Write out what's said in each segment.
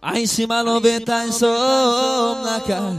Aí em cima 90 em som na cara.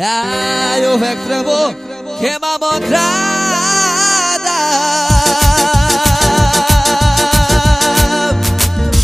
Ai, o velho travou, queima a montrada.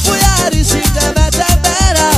Mulheres se deve tempera,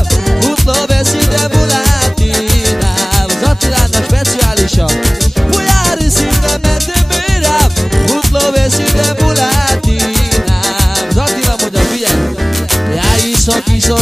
o noves se deve latina. Os atirados na especial show. Mulheres se deve tempera, os noves se deve latina. Os te muda especial show. E aí só que só.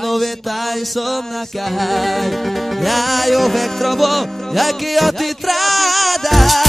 90 i som na kahaj Ja i uvek trobom, aqui outra entrada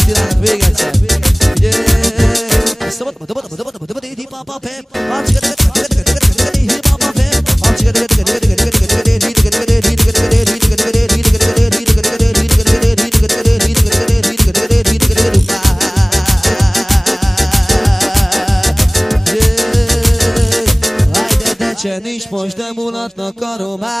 Nincsen is most, de mulatnak a román.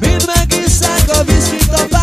Mind megisszák a viszkit a